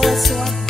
agua suave.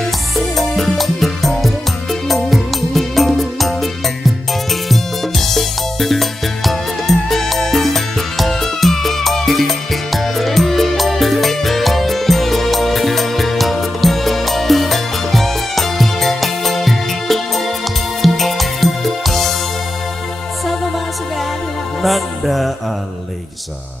Nanda Alexa